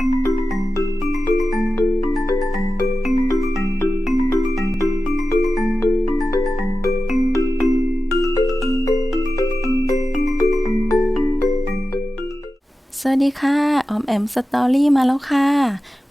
สวัสดีค่ะ ออมแอมสตอรี่มาแล้วค่ะ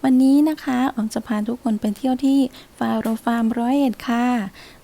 วันนี้นะคะออมจะพาทุกคนไปเที่ยวที่ฟาโรฟาร์มร้อยเอ็ดค่ะ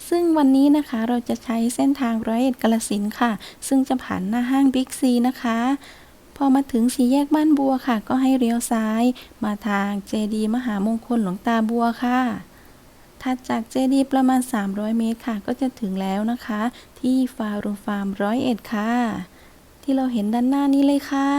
ซึ่งวันนี้นะคะเราจะใช้เส้นทางร้อยเอ็ดกาลสินค่ะ ซึ่งจะผ่านหน้าห้างบิ๊กซีนะคะ พอมาถึงสี่แยกบ้านบัวค่ะ ก็ให้เลี้ยวซ้าย มาทางเจดีมหามงคลหลวงตาบัวค่ะถัดจากเจดีประมาณ 300 เมตรค่ะ ก็จะถึงแล้วนะคะ ที่ฟาโรฟาร์มร้อยเอ็ดค่ะ ที่เราเห็นด้านหน้านี้เลยค่ะ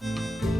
พอ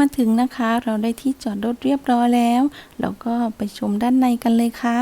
มาถึงนะคะ เราได้ที่จอดรถเรียบร้อยแล้ว เราก็ไปชมด้านในกันเลยค่ะ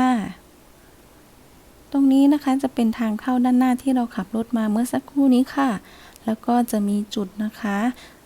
ตรงนี้นะคะจะเป็นทางเข้าด้านหน้าที่เราขับรถมาเมื่อสักครู่นี้ค่ะ แล้วก็จะมีจุดนะคะ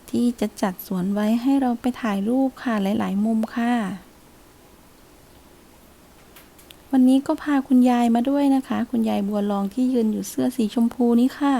ที่จะจัดสวนไว้ให้เราไปถ่ายรูปค่ะหลาย ๆ มุมค่ะวันนี้ก็พาคุณยายมาด้วยนะคะ คุณยายบัวลองที่ยืนอยู่เสื้อสีชมพูนี้ค่ะ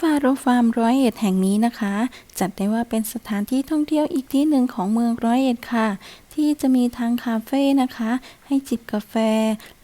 ฟาโรฟาร์มร้อยเอ็ดแห่งนี้นะคะ จัดได้ว่าเป็นสถานที่ท่องเที่ยวอีกที่หนึ่งของเมืองร้อยเอ็ดค่ะ ที่จะมีทางคาเฟ่นะคะ ให้จิบกาแฟ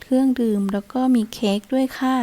เครื่องดื่มแล้วก็มีเค้กด้วยค่ะ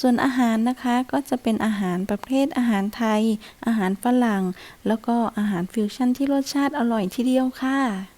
ส่วนอาหารนะคะก็จะเป็นอาหารประเภทอาหารไทย อาหารฝรั่ง แล้วก็อาหารฟิวชั่นที่รสชาติอร่อยทีเดียวค่ะ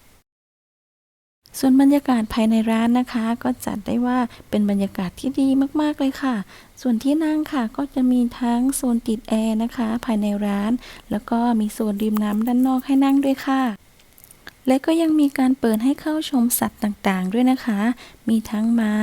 ส่วนบรรยากาศภายในร้านนะคะ ก็จัดได้ว่าเป็นบรรยากาศที่ดีมากๆเลยค่ะ ส่วนที่นั่งค่ะก็จะมีทั้งโซนติดแอร์นะคะ ภายในร้าน แล้วก็มีโซนริมน้ำด้านนอกให้นั่งด้วยค่ะและก็ยังมีการเปิดให้เข้าชมสัตว์ต่างๆ ด้วยนะคะ มีทั้งม้า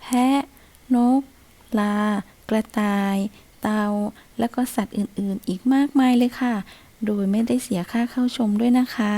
แพะ นกลา กระต่าย เต่า และก็สัตว์อื่นๆ อีกมากมายเลยค่ะ โดยไม่ได้เสียค่าเข้าชมด้วยนะคะ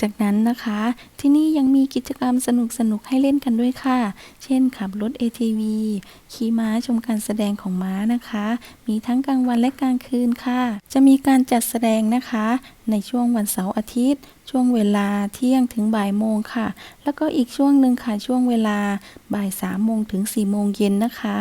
จากนั้นนะคะ ที่นี่ยังมีกิจกรรมสนุกๆให้เล่นกันด้วยค่ะ เช่นขับรถ ATV ขี่ม้าชมการแสดงของม้านะคะ มีทั้งกลางวันและกลางคืนค่ะ จะมีการจัดแสดงนะคะ ในช่วงวันเสาร์อาทิตย์ ช่วงเวลาเที่ยงถึงบ่ายโมงค่ะ แล้วก็อีกช่วงหนึ่งค่ะช่วงเวลาบ่ายสามโมงถึงสี่โมงเย็นนะคะ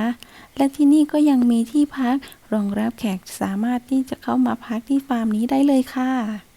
และที่นี่ก็ยังมีที่พักรองรับแขกสามารถที่จะเข้ามาพักที่ฟาร์มนี้ได้เลยค่ะ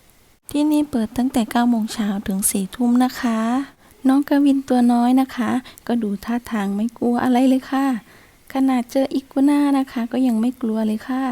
ที่นี่เปิดตั้งแต่9โมงเช้าถึง4ทุ่มนะคะ น้องกวินตัวน้อยนะคะ ก็ดูท่าทางไม่กลัวอะไรเลยค่ะ ขนาดเจออีกัวน่านะคะ ก็ยังไม่กลัวเลยค่ะ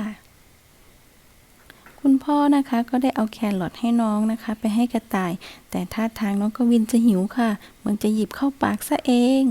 คุณพ่อนะคะก็ได้เอาแครอทให้น้องนะคะ ไปให้กระต่าย แต่ท่าทางน้องกวินจะหิวค่ะ เหมันจะหยิบเข้าปากซะเอง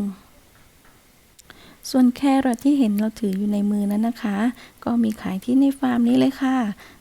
ส่วนแครอทที่เห็นเราถืออยู่ในมือนั้นนะคะ ก็มีขายที่ในฟาร์มนี้เลยค่ะ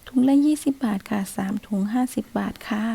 ถุงละ 20 บาทค่ะ 3 ถุง 50 บาทค่ะ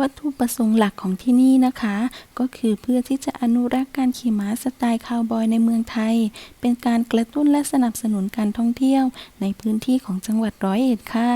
วัตถุประสงค์หลักของที่นี่นะคะ ก็คือเพื่อที่จะอนุรักษ์การขี่ม้าสไตล์คาวบอยในเมืองไทย เป็นการกระตุ้นและสนับสนุนการท่องเที่ยว ในพื้นที่ของจังหวัดร้อยเอ็ดค่ะ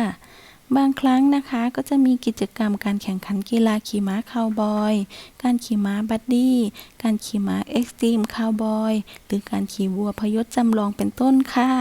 บางครั้งนะคะก็จะมีกิจกรรมการแข่งขันกีฬาขี่ม้าคาวบอย การขี่ม้าบัดดี้ การขี่ม้าเอ็กซ์ตรีมคาวบอย หรือการขี่วัวพยศจำลองเป็นต้นค่ะ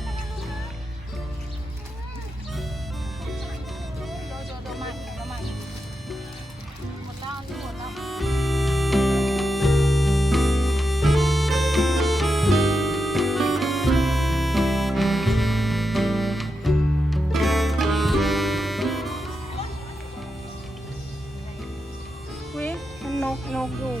นกนกยูง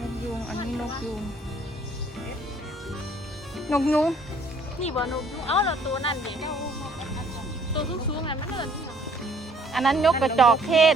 นกยูงอันนี้นกยูงนกยูงนี่บ่นกยุงเอ้าเราตัวนั่นนี่ตัวสูงๆไงมันเดินนี่หรออันนั้นนกกระจอกเทศ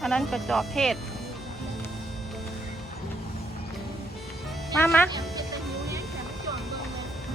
อันนั้นกระจอกเทศ มามา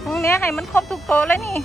ตรงเนี้ยให้มันครบทุกโตวเลยนี่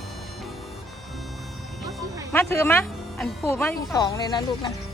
มาถือมา อันปูมาอีกสองเลยนะลูกนะให้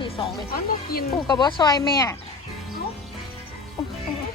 สี่สองเลยมันบ่กินปูกับว่าซอยแม่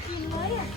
กินเลยอะ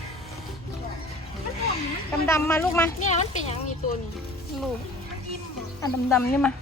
ดำดำๆมาลูกมาเนี่ยมันเป็นอย่างนี้ตัวนี้ลูกอันดำดำๆนี่มา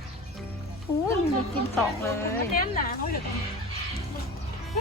อู้ยมันกินสองเลยเต้นนะเขาอยู่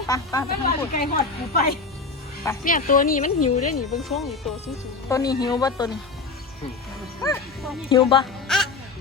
ไปไปไปทางปูไก่หอดกูไปเนี่ยตัวนี้มันหิวด้วยนี่เบงช่วงนี่ตัวสูงตัวนี้หิวบ่ตัวนี้ หิวบ่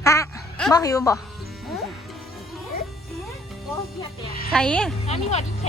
ฮะบ่หิวบ่ๆ โอ้เพียแต่ใส่อันนี้หอดอีแข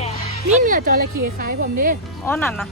มีเนื้อจระเข้ขายผมเด้อ๋อนั่นน่ะ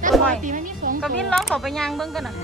แต่ปกติมันมีสองกวินลองเข้าไปย่างเบิ่งกันน่ะ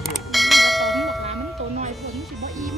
ตัวนี้บอกนะมันตัวน้อยผมสิบ่อิ่ม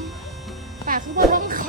ปากคือบ่ท้องเขา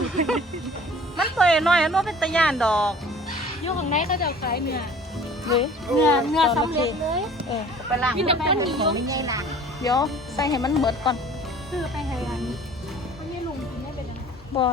มันตัวน้อยอันว่าเป็นตะย่านดอกอยู่ข้างในเขาจะขายเนื้อเว้ยเนื้อเนื้อสำเร็จเลยเออไปล้างมีแต่ต้นนี้อยู่เดี๋ยวใส่ให้มันเหมือดก่อนคือไปให้อันนี้มันไม่ลุงกินได้เป็นยังไงบ่อ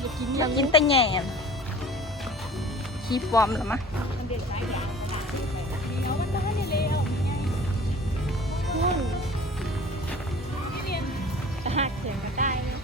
ยากกินอเนื้ยาอกกินแต่แหน่ ขี้ปลอมละมะมันเด็ดหลายอย่างขนาดนี้เดี๋ยวมันได้เร็วนี่เรียนจะหักเสียงก็ได้เลย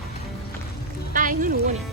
ตายคือหนูนี่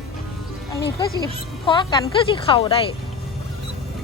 อันนี้คือสิพอกันคือสิเข้าได้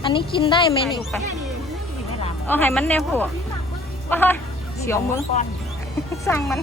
อันนี้กินได้ไหมนี่ไปเอาให้มันแน่ผัวว้าเสียวมึงสั่งมัน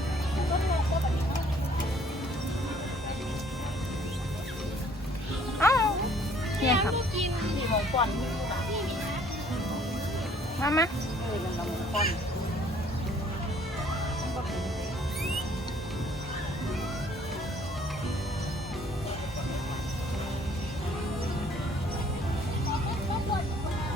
อ้าว เนี่ยค่ะกินมีหมองป้อนมีหลานมามาเอ้ยมันละหมองป้อน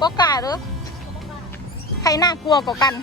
บอกกล้าหรือใครน่ากลัวกว่ากัน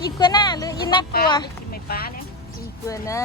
อีกัวหน้าหรืออีน่ากลัวกินไม่ป้าเนี่ยอีกัวหน้า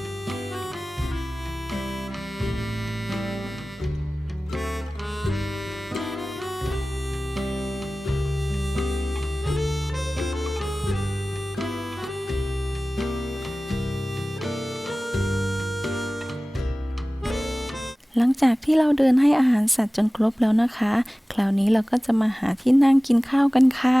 หลังจากที่เราเดินให้อาหารสัตว์จนครบแล้วนะคะ คราวนี้เราก็จะมาหาที่นั่งกินข้าวกันค่ะ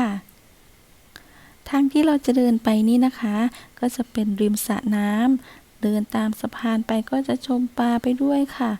ทางที่เราจะเดินไปนี่นะคะ ก็จะเป็นริมสระน้ำเดินตามสะพานไปก็จะชมปลาไปด้วยค่ะ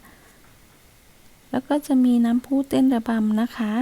แล้วก็จะมีน้ำพุเต้นระบำนะคะ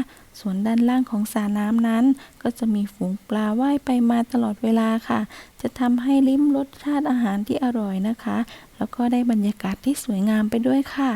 ส่วนด้านล่างของสระน้ำนั้น ก็จะมีฝูงปลาว่ายไปมาตลอดเวลาค่ะ จะทำให้ลิ้มรสชาติอาหารที่อร่อยนะคะ แล้วก็ได้บรรยากาศที่สวยงามไปด้วยค่ะ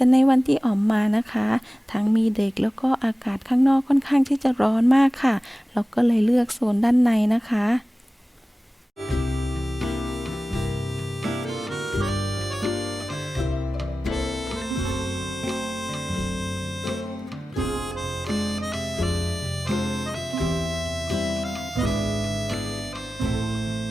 แต่ในวันที่ออมมานะคะ ทั้งมีเด็กแล้วก็อากาศข้างนอกค่อนข้างที่จะร้อนมากค่ะ เราก็เลยเลือกโซนด้านในนะคะ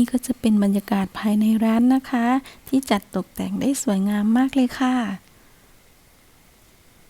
นี่ก็จะเป็นบรรยากาศภายในร้านนะคะ ที่จัดตกแต่งได้สวยงามมากเลยค่ะ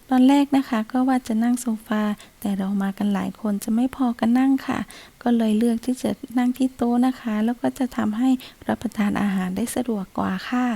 ตอนแรกนะคะก็ว่าจะนั่งโซฟา แต่เรามากันหลายคนจะไม่พอกันนั่งค่ะ ก็เลยเลือกที่จะนั่งที่โต๊ะนะคะ แล้วก็จะทำให้รับประทานอาหารได้สะดวกกว่าค่ะ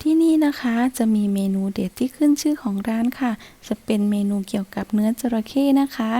ที่นี่นะคะจะมีเมนูเด็ดที่ขึ้นชื่อของร้านค่ะ จะเป็นเมนูเกี่ยวกับเนื้อจระเข้นะคะ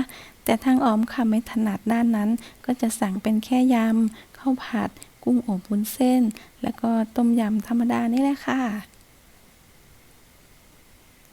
แต่ทางออมค่ะไม่ถนัดด้านนั้น ก็จะสั่งเป็นแค่ยำข้าวผัด กุ้งอบวุ้นเส้น แล้วก็ต้มยำธรรมดานี่แหละค่ะ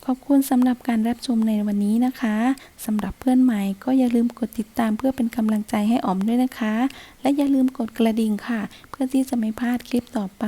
ขอบคุณสำหรับการรับชมในวันนี้นะคะสำหรับเพื่อนใหม่ก็อย่าลืมกดติดตามเพื่อเป็นกำลังใจให้ออมด้วยนะคะ และอย่าลืมกดกระดิ่งค่ะ เพื่อที่จะไม่พลาดคลิปต่อไป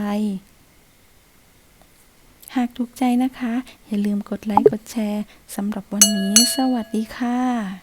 หากถูกใจนะคะ อย่าลืมกดไลค์ กดแชร์สำหรับวันนี้ สวัสดีค่ะ